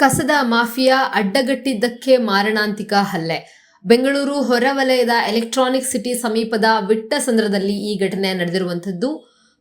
ಕಸದ ಮಾಫಿಯಾ ಅಡ್ಡಗಟ್ಟಿದ್ದಕ್ಕೆ ಮಾರಣಾಂತಿಕ ಹಲ್ಲೆ. ಬೆಂಗಳೂರು ಹೊರವಲಯದ ಎಲೆಕ್ಟ್ರಾನಿಕ್ ಸಿಟಿ ಸಮೀಪದ ವಿಟ್ಟಸಂದ್ರದಲ್ಲಿ ಈ ಘಟನೆ ನಡೆದಿರುವಂಥದ್ದು.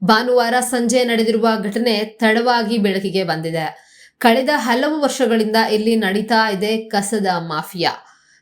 ಭಾನುವಾರ ಸಂಜೆ ನಡೆದಿರುವ ಘಟನೆ ತಡವಾಗಿ ಬೆಳಕಿಗೆ ಬಂದಿದೆ. ಕಳೆದ ಹಲವು ವರ್ಷಗಳಿಂದ ಇಲ್ಲಿ ನಡೀತಾ ಇದೆ ಕಸದ ಮಾಫಿಯಾ.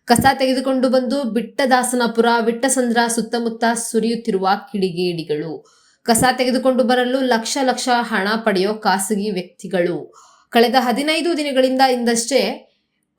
ಕಸ ತೆಗೆದುಕೊಂಡು ಬಂದು ಬಿಟ್ಟದಾಸನಪುರ ವಿಟ್ಟಸಂದ್ರ ಸುತ್ತಮುತ್ತ ಸುರಿಯುತ್ತಿರುವ ಕಿಡಿಗೇಡಿಗಳು. ಕಸ ತೆಗೆದುಕೊಂಡು ಬರಲು ಲಕ್ಷ ಲಕ್ಷ ಹಣ ಪಡೆಯೋ ಖಾಸಗಿ ವ್ಯಕ್ತಿಗಳು. ಕಳೆದ ಹದಿನೈದು ದಿನಗಳಿಂದ ಇಂದಷ್ಟೇ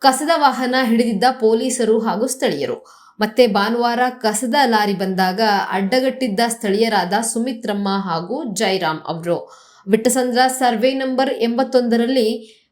ಕಸದ ವಾಹನ ಹಿಡಿದಿದ್ದ ಪೊಲೀಸರು ಹಾಗೂ ಸ್ಥಳೀಯರು. ಮತ್ತೆ ಭಾನುವಾರ ಕಸದ ಲಾರಿ ಬಂದಾಗ ಅಡ್ಡಗಟ್ಟಿದ್ದ ಸ್ಥಳೀಯರಾದ ಸುಮಿತ್ರಮ್ಮ ಹಾಗೂ ಜೈರಾಮ್ ಅವರು. ವಿಟ್ಟಸಂದ್ರ ಸರ್ವೆ ನಂಬರ್ ಎಂಬತ್ತೊಂದರಲ್ಲಿ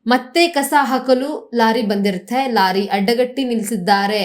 ಮತ್ತೆ ಕಸ ಹಾಕಲು ಲಾರಿ ಬಂದಿರುತ್ತೆ, ಲಾರಿ ಅಡ್ಡಗಟ್ಟಿ ನಿಲ್ಲಿಸಿದ್ದಾರೆ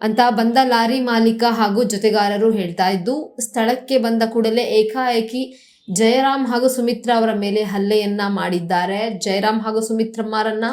ಅಂತ ಬಂದ ಲಾರಿ ಮಾಲೀಕ ಹಾಗೂ ಜೊತೆಗಾರರು ಹೇಳ್ತಾ ಇದ್ದು, ಸ್ಥಳಕ್ಕೆ ಬಂದ ಕೂಡಲೇ ಏಕಾಏಕಿ ಜಯರಾಮ್ ಹಾಗೂ ಸುಮಿತ್ರ ಅವರ ಮೇಲೆ ಹಲ್ಲೆಯನ್ನ ಮಾಡಿದ್ದಾರೆ. ಜಯರಾಮ್ ಹಾಗೂ ಸುಮಿತ್ರಮ್ಮರನ್ನ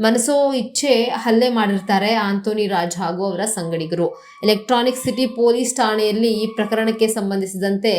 ಮನಸೋ ಇಚ್ಛೆ ಹಲ್ಲೆ ಮಾಡಿರ್ತಾರೆ ಆಂಟೋನಿ ರಾಜ್ ಹಾಗೂ ಅವರ ಸಂಗಡಿಗರು. ಎಲೆಕ್ಟ್ರಾನಿಕ್ ಸಿಟಿ ಪೊಲೀಸ್ ಠಾಣೆಯಲ್ಲಿ ಈ ಪ್ರಕರಣಕ್ಕೆ ಸಂಬಂಧಿಸಿದಂತೆ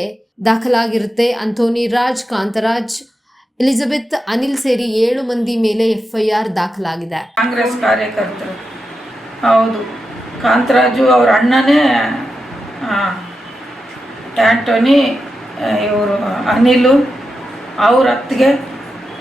ದಾಖಲಾಗಿರುತ್ತೆ. ಅಂಥೋನಿ ರಾಜ್, ಕಾಂತರಾಜ್, ಎಲಿಜಬೆತ್, ಅನಿಲ್ ಸೇರಿ ಏಳು ಮಂದಿ ಮೇಲೆ ಎಫ್ಐಆರ್ ದಾಖಲಾಗಿದೆ. ಕಾಂಗ್ರೆಸ್ ಕಾರ್ಯಕರ್ತರು. ಹೌದು. ಕಾಂತರಾಜು ಅವರ ಅಣ್ಣನೇ ಆಂಟೋನಿ ಇವರು ಅನಿಲು ಅವ್ರ ಅತ್ತಿಗೆ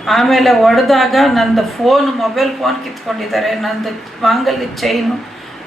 ಆಮೇಲೆ ಒಡೆದಾಗ ನಂದು ಫೋನ್ ಮೊಬೈಲ್ ಫೋನ್ ಕಿತ್ಕೊಂಡಿದ್ದಾರೆ. ನಂದು ಮಾಂಗಲ್ಯ ಚೈನು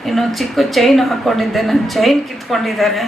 ಇನ್ನೊಂದು ಚಿಕ್ಕ ಚೈನ್ ಹಾಕ್ಕೊಂಡಿದ್ದೆ ನನ್ನ ಚೈನ್ ಕಿತ್ಕೊಂಡಿದ್ದಾರೆ.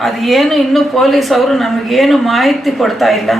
ಅದು ಏನು ಇನ್ನೂ ಪೊಲೀಸವರು ನಮಗೇನು ಮಾಹಿತಿ ಕೊಡ್ತಾ ಇಲ್ಲ.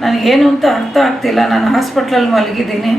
ನನಗೇನು ಅಂತ ಅರ್ಥ ಆಗ್ತಿಲ್ಲ. ನಾನು ಹಾಸ್ಪಿಟ್ಲಲ್ಲಿ ಮಲಗಿದ್ದೀನಿ.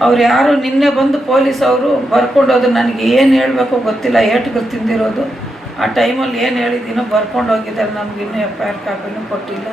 ಅವ್ರು ಯಾರು ನಿನ್ನೆ ಬಂದು ಪೊಲೀಸ್ ಅವರು ಬರ್ಕೊಂಡೋದು ನನಗೆ ಏನು ಹೇಳಬೇಕು ಗೊತ್ತಿಲ್ಲ. ಏಟುಗಳು ತಿಂದಿರೋದು. ಆ ಟೈಮಲ್ಲಿ ಏನು ಹೇಳಿದ್ದೀನೋ ಬರ್ಕೊಂಡು ಹೋಗಿದ್ದಾರೆ. ನಮ್ಗೆ ಇನ್ನೂ ಎಫ್ ಐ ಆರ್ ಕಾಪಿನೂ ಕೊಟ್ಟಿಲ್ಲ.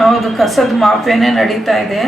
ಹೌದು ಕಸದ ಮಾಫೇನೇ ನಡೀತಾ ಇದೆ.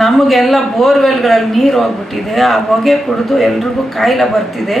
ನಮಗೆಲ್ಲ ಬೋರ್ವೆಲ್ಗಳಲ್ಲಿ ನೀರು ಹೋಗ್ಬಿಟ್ಟಿದೆ. ಆ ಹೊಗೆ ಕುಡಿದು ಎಲ್ರಿಗೂ ಕಾಯಿಲೆ ಬರ್ತಿದೆ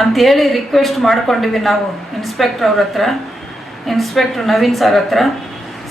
ಅಂಥೇಳಿ ರಿಕ್ವೆಸ್ಟ್ ಮಾಡ್ಕೊಂಡಿವಿ ನಾವು ಇನ್ಸ್ಪೆಕ್ಟ್ರ್ ಅವ್ರ ಹತ್ರ ಇನ್ಸ್ಪೆಕ್ಟ್ರ್ ನವೀನ್ ಸರ್ ಹತ್ರ.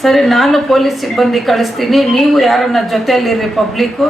ಸರಿ, ನಾನು ಪೊಲೀಸ್ ಸಿಬ್ಬಂದಿ ಕಳಿಸ್ತೀನಿ. ನೀವು ಯಾರನ್ನ ಜೊತೆಯಲ್ಲಿರಿ ಪಬ್ಲಿಕ್ಕು.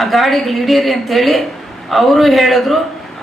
ಆ ಗಾಡಿಗಳು ಹಿಡೀರಿ ಅಂಥೇಳಿ ಅವರು ಹೇಳಿದ್ರು.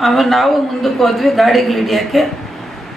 ಆಮೇಲೆ ನಾವು ಮುಂದಕ್ಕೆ ಹೋದ್ವಿ ಗಾಡಿಗಳು ಹಿಡಿಯೋಕ್ಕೆ.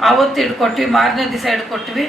ಆವತ್ತು ಹಿಡ್ಕೊಟ್ವಿ, ಮಾರನೇ ದಿವಸ ಹಿಡ್ಕೊಟ್ವಿ.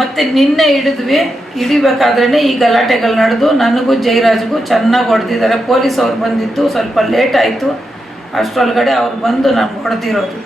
ಮತ್ತು ನಿನ್ನೆ ಹಿಡಿದ್ವಿ ಹಿಡಿಬೇಕಾದ್ರೇ ಈ ಗಲಾಟೆಗಳು ನಡೆದು ನನಗೂ ಜಯರಾಜ್ಗೂ ಚೆನ್ನಾಗಿ ಹೊಡೆದಿದ್ದಾರೆ. ಪೊಲೀಸ್ ಅವ್ರು ಬಂದಿದ್ದು ಸ್ವಲ್ಪ ಲೇಟ್ ಆಯಿತು. ಅಷ್ಟರೊಳಗಡೆ ಅವ್ರು ಬಂದು ನಮ್ಗೆ ಹೊಡೆದಿರೋದು.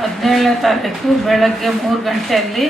ಹದಿನೇಳನೇ ತಾರೀಕು ಬೆಳಗ್ಗೆ ಮೂರು ಗಂಟೆಯಲ್ಲಿ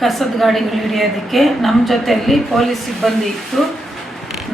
ಕಸದ ಗಾಡಿಗಳು ಹಿಡಿಯೋದಕ್ಕೆ ನಮ್ಮ ಜೊತೆಯಲ್ಲಿ ಪೊಲೀಸ್ ಸಿಬ್ಬಂದಿ ಇತ್ತು.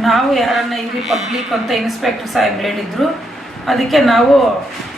ನಾವು ಯಾರನ್ನ ಇರಿ ಪಬ್ಲಿಕ್ ಅಂತ ಇನ್ಸ್ಪೆಕ್ಟರ್ ಸಾಹೇಬ್ ಹೇಳಿದರು. ಅದಕ್ಕೆ ನಾವು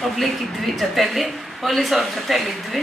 ಪಬ್ಲಿಕ್ ಇದ್ವಿ ಜೊತೆಯಲ್ಲಿ. ಪೊಲೀಸ್ ಅವ್ರ ಜೊತೆಯಲ್ಲಿದ್ವಿ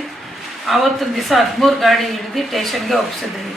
ಆವತ್ತಿನ ದಿವಸ ಹದಿಮೂರು ಗಾಡಿ ಹಿಡಿದು ಟೇಷನ್ಗೆ ಒಪ್ಪಿಸಿದ್ವಿ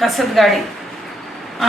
ಕಸದ ಗಾಡಿ.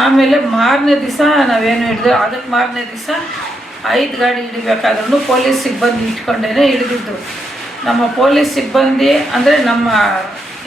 ಆಮೇಲೆ ಮಾರನೇ ದಿವಸ ನಾವೇನು ಹಿಡಿದು ಅದಕ್ಕೆ ಮಾರನೇ ದಿವಸ ಐದು ಗಾಡಿ ಹಿಡಿಬೇಕಾದ್ರೂ ಪೊಲೀಸ್ ಸಿಬ್ಬಂದಿ ಇಟ್ಕೊಂಡೇ ಹಿಡಿದಿದ್ದು. ನಮ್ಮ ಪೊಲೀಸ್ ಸಿಬ್ಬಂದಿ ಅಂದರೆ ನಮ್ಮ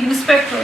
ಇನ್ಸ್ಪೆಕ್ಟ್ರು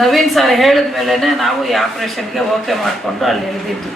ನವೀನ್ ಸರ್ ಹೇಳಿದ ಮೇಲೇ ನಾವು ಈ ಆಪ್ರೇಷನ್ಗೆ ಓಕೆ ಮಾಡಿಕೊಂಡು ಅಲ್ಲಿ ಇಳಿದಿದ್ದು.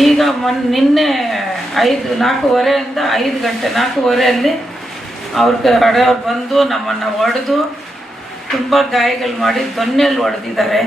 ಈಗ ಮೊನ್ನೆ ನಿನ್ನೆ ಐದು ನಾಲ್ಕೂವರೆಯಿಂದ ಐದು ಗಂಟೆ ನಾಲ್ಕೂವರೆಯಲ್ಲಿ ಅವ್ರ ಕಡೆಯವ್ರು ಬಂದು ನಮ್ಮನ್ನು ಹೊಡೆದು ತುಂಬ ಗಾಯಗಳು ಮಾಡಿ ದೊನ್ನೆಲ್ಲಿ ಹೊಡೆದಿದ್ದಾರೆ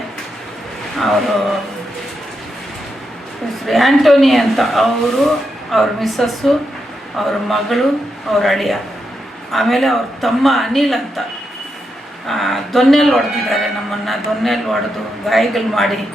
ಅವರು ಹೆಸರು ಆ್ಯಂಟೋನಿ ಅಂತ ಅವರು, ಅವ್ರ ಮಿಸ್ಸಸ್ಸು, ಅವ್ರ ಮಗಳು, ಅವ್ರ ಅಳಿಯ. ಆಮೇಲೆ ಅವ್ರ ತಮ್ಮ ಅನಿಲ್ ಅಂತ. ದೊನ್ನೆಲ್ಲಿ ಹೊಡೆದಿದ್ದಾರೆ ನಮ್ಮನ್ನು, ದೊನ್ನೆಲ್ಲಿ ಹೊಡೆದು ಗಾಯಗಳು ಮಾಡಿ.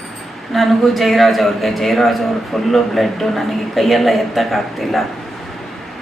ನನಗೂ ಜಯರಾಜ್ ಅವ್ರಿಗೆ ಜಯರಾಜ್ ಅವರು ಫುಲ್ಲು ಬ್ಲಡ್ಡು ನನಗೆ ಕೈಯೆಲ್ಲ ಎತ್ತಕ್ಕಾಗ್ತಿಲ್ಲ.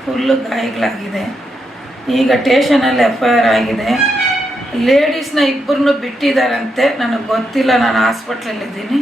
ಫುಲ್ಲು ಗಾಯಗಳಾಗಿದೆ. ಈಗ ಟೇಷನಲ್ಲಿ ಎಫ್ ಐ ಆರ್ ಆಗಿದೆ. ಲೇಡೀಸ್ನ ಇಬ್ಬರನ್ನು ಬಿಟ್ಟಿದ್ದಾರಂತೆ. ನನಗೆ ಗೊತ್ತಿಲ್ಲ, ನಾನು ಹಾಸ್ಪಿಟ್ಲಲ್ಲಿದ್ದೀನಿ.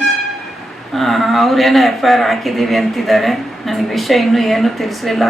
ಅವರೇನೋ ಎಫ್ ಐ ಆರ್ ಹಾಕಿದ್ದೀವಿ ಅಂತಿದ್ದಾರೆ. ನನಗೆ ವಿಷಯ ಇನ್ನೂ ಏನೂ ತಿಳಿಸ್ಲಿಲ್ಲ.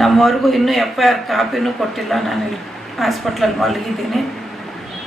ನಮ್ಮವರೆಗೂ ಇನ್ನೂ ಎಫ್ ಐ ಆರ್ ಕಾಪಿನೂ ಕೊಟ್ಟಿಲ್ಲ. ನಾನು ಇಲ್ಲಿ ಹಾಸ್ಪಿಟ್ಲಲ್ಲಿ ಮಲಗಿದ್ದೀನಿ.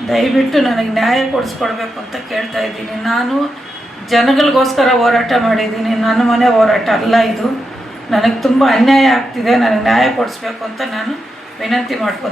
ದಯವಿಟ್ಟು ನನಗೆ ನ್ಯಾಯ ಕೊಡಿಸ್ಕೊಡ್ಬೇಕು ಅಂತ ಕೇಳ್ತಾ ಇದ್ದೀನಿ. ನಾನು ಜನಗಳಿಗೋಸ್ಕರ ಹೋರಾಟ ಮಾಡಿದ್ದೀನಿ. ನನ್ನ ಮನೆ ಹೋರಾಟ ಅಲ್ಲ ಇದು. ನನಗೆ ತುಂಬ ಅನ್ಯಾಯ ಆಗ್ತಿದೆ. ನನಗೆ ನ್ಯಾಯ ಕೊಡಿಸ್ಬೇಕು ಅಂತ ನಾನು ವಿನಂತಿ ಮಾಡ್ಕೊತೀನಿ